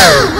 Fire!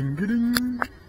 Ding ding.